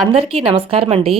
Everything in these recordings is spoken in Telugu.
అందరికీ నమస్కారం అండి.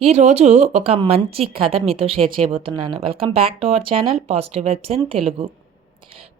ఈరోజు ఒక మంచి కథ మీతో షేర్ చేయబోతున్నాను. Welcome back to our channel positive vibes in Telugu.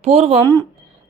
పూర్వం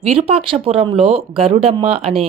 విరూపాక్షపురంలో గరుడమ్మ అనే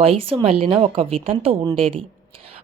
వయసు మళ్ళిన ఒక వితంత ఉండేది.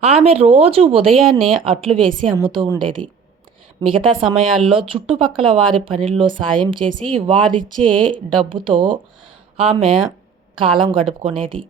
ఆమె రోజు ఉదయాన్నే అట్లు వేసి అమ్ముతూ ఉండేది. మిగతా సమయాల్లో చుట్టుపక్కల వారి పనుల్లో సాయం చేసి వారిచ్చే డబ్బుతో ఆమె కాలం గడుపుకునేది.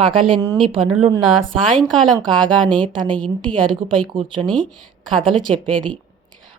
పగలెన్ని పనులున్నా సాయంకాలం కాగానే తన ఇంటి అరుగుపై కూర్చొని కథలు చెప్పేది.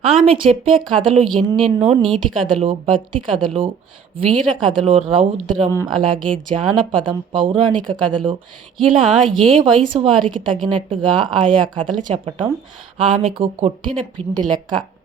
ఆమె చెప్పే కథలు ఎన్నెన్నో నీతి కథలు భక్తి కథలు వీర కథలు రౌద్రం అలాగే జానపదం పౌరాణిక కథలు. ఇలా ఏ వయసు వారికి తగినట్టుగా ఆయా కథలు చెప్పటం ఆమెకు కొట్టిన పిండి లెక్క.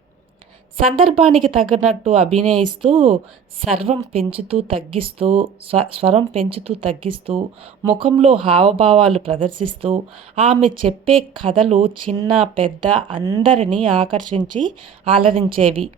సందర్భానికి తగినట్టు అభినయిస్తూ సర్వం పెంచుతూ తగ్గిస్తూ స్వ స్వరం పెంచుతూ తగ్గిస్తూ ముఖంలో హావభావాలు ప్రదర్శిస్తూ ఆమె చెప్పే కథలు చిన్న పెద్ద అందరినీ ఆకర్షించి అలరించేవి.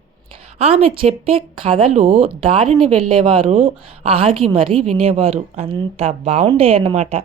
ఆమె చెప్పే కథలు దారిని వెళ్ళేవారు ఆగి మరీ వినేవారు. అంత బాగుండే అన్నమాట.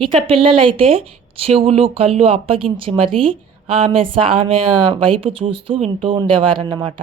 ఇక పిల్లలైతే చెవులు కళ్ళు అప్పగించి మరీ ఆమె స ఆమె వైపు చూస్తూ వింటూ ఉండేవారన్నమాట.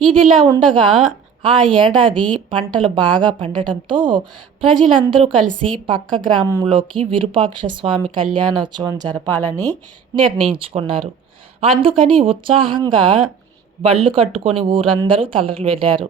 ఇదిలా ఉండగా ఆ ఏడాది పంటలు బాగా పండటంతో ప్రజలందరూ కలిసి పక్క గ్రామంలోకి విరూపాక్ష స్వామి కళ్యాణోత్సవం జరపాలని నిర్ణయించుకున్నారు. అందుకని ఉత్సాహంగా బళ్ళు కట్టుకొని ఊరందరూ తలలు వెళ్ళారు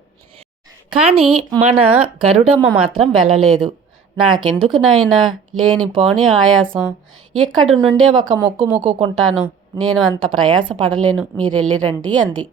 కానీ మన గరుడమ్మ మాత్రం వెళ్ళలేదు. నాకెందుకు నాయనా? లేనిపోని ఆయాసం. ఇక్కడి నుండే ఒక మొక్కు మొక్కుకుంటాను. నేను అంత ప్రయాస పడలేను మీరెళ్ళిరండి అంది.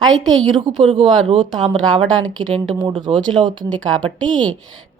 అయితే ఇరుగు పొరుగు వారు తాము రావడానికి రెండు మూడు రోజులవుతుంది కాబట్టి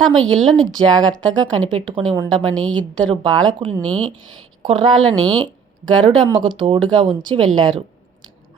తమ ఇళ్ళను జాగ్రత్తగా కనిపెట్టుకుని ఉండమని ఇద్దరు బాలకుల్ని కుర్రాళ్ళని గరుడమ్మకు తోడుగా ఉంచి వెళ్ళారు.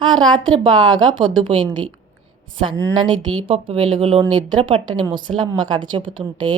ఆ రాత్రి బాగా పొద్దుపోయింది. సన్నని దీపపు వెలుగులో నిద్ర పట్టని ముసలమ్మ కథ చెబుతుంటే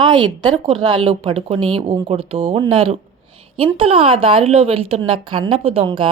ఆ ఇద్దరు కుర్రాళ్ళు పడుకొని ఊంకొడుతూ ఉన్నారు. ఇంతలో ఆ దారిలో వెళ్తున్న కన్నపు దొంగ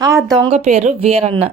ఆ దొంగ పేరు వీరన్న.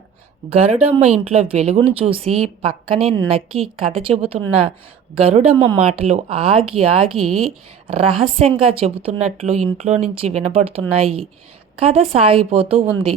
గరుడమ్మ ఇంట్లో వెలుగును చూసి పక్కనే నక్కి కథ చెబుతున్న గరుడమ్మ మాటలు ఆగి ఆగి రహస్యంగా చెబుతున్నట్లు ఇంట్లో నుంచి వినబడుతున్నాయి. కథ సాగిపోతూ ఉంది.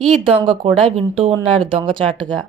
ఈ దొంగ కూడా వింటూ ఉన్నాడు దొంగచాటుగా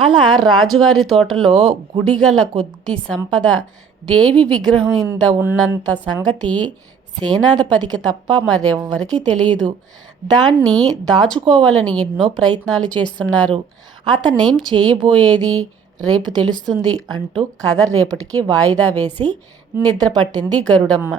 అలా రాజుగారి తోటలో గుడిగల కొద్ది సంపద దేవి విగ్రహం ఇంద ఉన్నంత సంగతి సేనాధిపతికి తప్ప మరెవ్వరికీ తెలియదు. దాన్ని దాచుకోవాలని ఎన్నో ప్రయత్నాలు చేస్తున్నారు. అతనేం చేయబోయేది? రేపు తెలుస్తుంది అంటూ కథ రేపటికి వాయిదా వేసి నిద్ర పట్టింది గరుడమ్మ.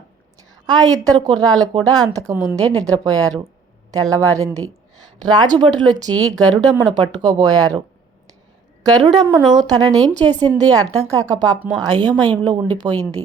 ఆ ఇద్దరు కుర్రాలు కూడా అంతకుముందే నిద్రపోయారు. తెల్లవారింది. రాజుభటులొచ్చి గరుడమ్మను పట్టుకోబోయారు. గరుడమ్మను తననేం చేసింది అర్థం కాక పాపము అయోమయంలో ఉండిపోయింది.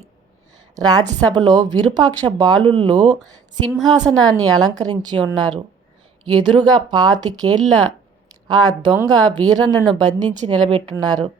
రాజ్యసభలో విరూపాక్ష బాలుల్లో సింహాసనాన్ని అలంకరించి ఉన్నారు. ఎదురుగా పాతికేళ్ళ ఆ దొంగ వీరన్నను బంధించి నిలబెట్టున్నారు.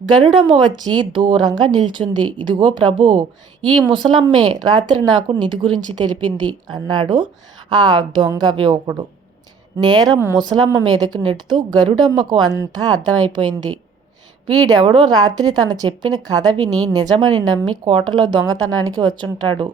గరుడమ్మ వచ్చి దూరంగా నిల్చుంది. ఇదిగో ప్రభు ఈ ముసలమ్మే రాత్రి నాకు నిధి గురించి తెలిపింది అన్నాడు ఆ దొంగ యువకుడు. నేరం ముసలమ్మ మీదకు నెడుతూ గరుడమ్మకు అంతా అర్థమైపోయింది. వీడెవడో రాత్రి తన చెప్పిన కథ విని నిజమని నమ్మి కోటలో దొంగతనానికి వచ్చుంటాడు.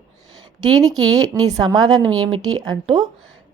దీనికి నీ సమాధానం ఏమిటి? అంటూ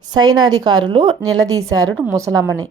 సైనాధికారులు నిలదీశారు ముసలమ్మని.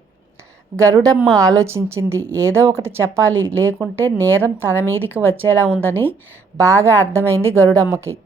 గరుడమ్మ ఆలోచించింది. ఏదో ఒకటి చెప్పాలి. లేకుంటే నేరం తన మీదికి వచ్చేలా ఉందని బాగా అర్థమైంది గరుడమ్మకి.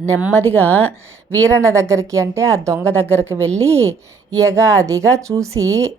నెమ్మదిగా వీరన్న దగ్గరికి అంటే ఆ దొంగ దగ్గరికి వెళ్ళి యగాదిగా చూసి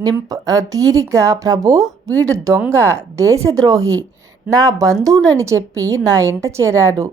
నింప తీరిగ్గా ప్రభు వీడు దొంగ దేశద్రోహి నా బంధువునని చెప్పి నా ఇంట చేరాడు.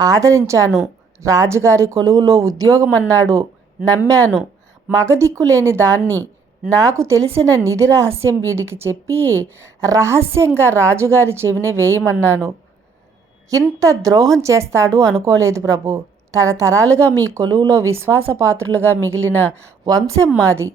ఆదరించాను. రాజుగారి కొలువులో ఉద్యోగమన్నాడు. నమ్మాను. మగదిక్కులేని దాన్ని. నాకు తెలిసిన నిధి రహస్యం వీడికి చెప్పి రహస్యంగా రాజుగారి చెవినే వేయమన్నాను. ఇంత ద్రోహం చేస్తాడు అనుకోలేదు ప్రభు. తరతరాలుగా మీ కొలువులో విశ్వాసపాత్రులుగా మిగిలిన వంశం మాది.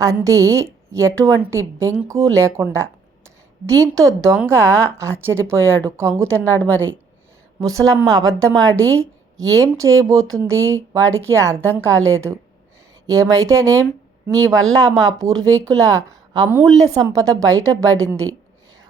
అంది ఎటువంటి బెంకు లేకుండా. దీంతో దొంగ ఆశ్చర్యపోయాడు. కంగు తిన్నాడు మరి. ముసలమ్మ అబద్ధమాడి ఏం చేయబోతుంది? వాడికి అర్థం కాలేదు. ఏమైతేనేం? మీ వల్ల మా పూర్వీకుల అమూల్య సంపద బయటపడింది.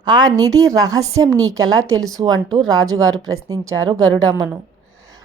ఆ నిధి రహస్యం నీకెలా తెలుసు అంటూ రాజుగారు ప్రశ్నించారు గరుడమ్మను.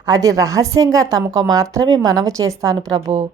అది రహస్యంగా తమకు మాత్రమే మనవ చేస్తాను ప్రభు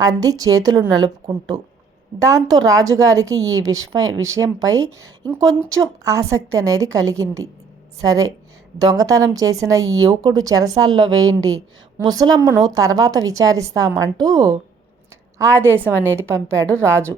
అంది చేతులు నలుపుకుంటూ. దాంతో రాజుగారికి ఈ విషయ విషయంపై ఇంకొంచెం ఆసక్తి అనేది కలిగింది. సరే దొంగతనం చేసిన ఈ యువకుడు చెరసాల్లో వేయండి ముసలమ్మను తర్వాత విచారిస్తాం అంటూ ఆదేశం అనేది పంపాడు రాజు.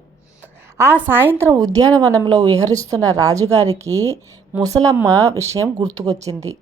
ఆ సాయంత్రం ఉద్యానవనంలో విహరిస్తున్న రాజుగారికి ముసలమ్మ విషయం గుర్తుకొచ్చింది.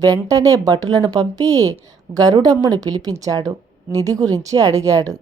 వెంటనే భటులను పంపి గరుడమ్మను పిలిపించాడు. నిధి గురించి అడిగాడు.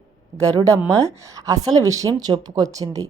గరుడమ్మ అసలు విషయం చెప్పుకొచ్చింది.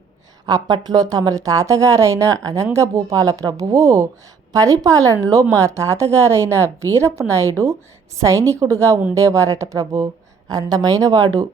అప్పట్లో తమరి తాతగారైన అనంగభూపాల ప్రభువు పరిపాలనలో మా తాతగారైన వీరప్ప నాయుడు సైనికుడుగా ఉండేవారట ప్రభు. అందమైనవాడు.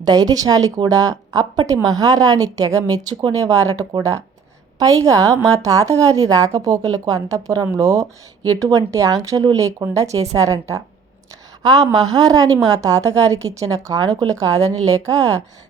ధైర్యశాలి కూడా అప్పటి మహారాణి తెగ మెచ్చుకునేవారట కూడా. పైగా మా తాతగారి రాకపోకలకు అంతఃపురంలో ఎటువంటి ఆంక్షలు లేకుండా చేశారంట. ఆ మహారాణి మా తాతగారికి ఇచ్చిన కానుకలు కాదని లేక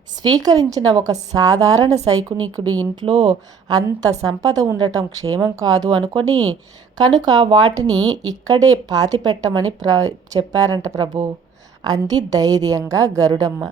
స్వీకరించిన ఒక సాధారణ సైకునికుడి ఇంట్లో అంత సంపద ఉండటం క్షేమం కాదు అనుకొని కనుక వాటిని ఇక్కడే పాతిపెట్టమని ప్ర చెప్పారంట ప్రభు. అంది ధైర్యంగా గరుడమ్మ.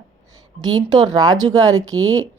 దీంతో రాజుగారికి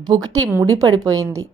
బుగిటి ముడిపడిపోయింది.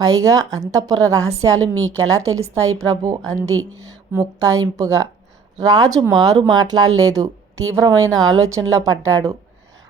పైగా అంతఃపుర రహస్యాలు మీకెలా తెలుస్తాయి ప్రభు? అంది ముక్తాయింపుగా. రాజు మారు మాట్లాడలేదు. తీవ్రమైన ఆలోచనలో పడ్డాడు.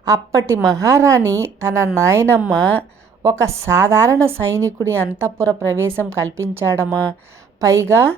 అప్పటి మహారాణి తన నాయనమ్మ ఒక సాధారణ సైనికుడి అంతఃపుర ప్రవేశం కల్పించాడమా? పైగా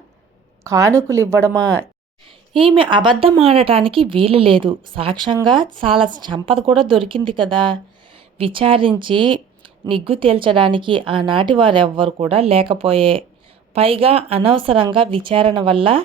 కానుకలు ఇవ్వడమా ఈమె అబద్ధం ఆడటానికి వీలు లేదు. సాక్ష్యంగా చాలా సంపద కూడా దొరికింది కదా. విచారించి నిగ్గు తేల్చడానికి ఆనాటి వారెవ్వరు కూడా లేకపోయే పైగా అనవసరంగా విచారణ వల్ల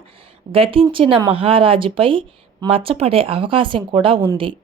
గతించిన మహారాజుపై మచ్చపడే అవకాశం కూడా ఉంది.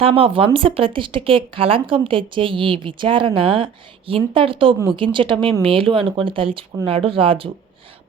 తమ వంశ ప్రతిష్టకే కలంకం తెచ్చే ఈ విచారణ ఇంతటితో ముగించటమే మేలు అనుకొని తలుచుకున్నాడు రాజు.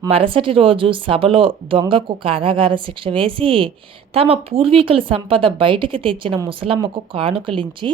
మరుసటి రోజు సభలో దొంగకు కారాగార శిక్ష వేసి తమ పూర్వీకుల సంపద బయటికి తెచ్చిన ముసలమ్మకు కానుకలించి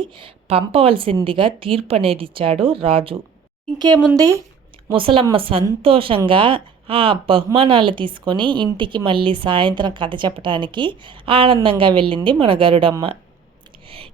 పంపవలసిందిగా తీర్పు అనేది ఇచ్చాడు రాజు. ఇంకేముంది? ముసలమ్మ సంతోషంగా ఆ బహుమానాలు తీసుకొని ఇంటికి మళ్ళీ సాయంత్రం కథ చెప్పడానికి ఆనందంగా వెళ్ళింది మన గరుడమ్మ.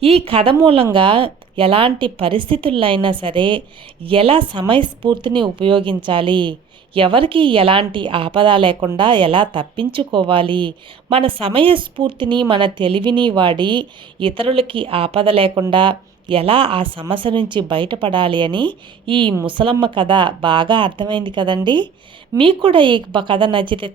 ఈ కథ మూలంగా ఎలాంటి పరిస్థితుల్లో అయినా సరే ఎలా సమయస్ఫూర్తిని ఉపయోగించాలి? ఎవరికి ఎలాంటి ఆపద లేకుండా ఎలా తప్పించుకోవాలి? మన సమయస్ఫూర్తిని మన తెలివిని వాడి ఇతరులకి ఆపద లేకుండా ఎలా ఆ సమస్య నుంచి బయటపడాలి అని ఈ ముసలమ్మ కథ బాగా అర్థమైంది కదండి. మీకు కూడా ఈ కథ నచ్చితే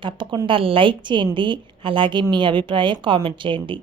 తప్పకుండా లైక్ చేయండి అలాగే మీ అభిప్రాయం కామెంట్ చేయండి.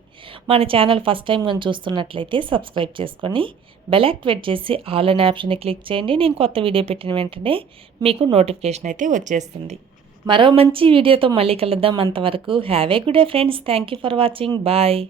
మన ఛానల్ ఫస్ట్ టైం మనం చూస్తున్నట్లయితే సబ్స్క్రైబ్ చేసుకొని బెల్ యాక్టివేట్ చేసి ఆల్ అనే ఆప్షన్ని క్లిక్ చేయండి. నేను కొత్త వీడియో పెట్టిన వెంటనే మీకు నోటిఫికేషన్ అయితే వచ్చేస్తుంది. మరో మంచి వీడియోతో మళ్ళీ కలుద్దాం. అంతవరకు have a good day friends. Thank you for watching. Bye.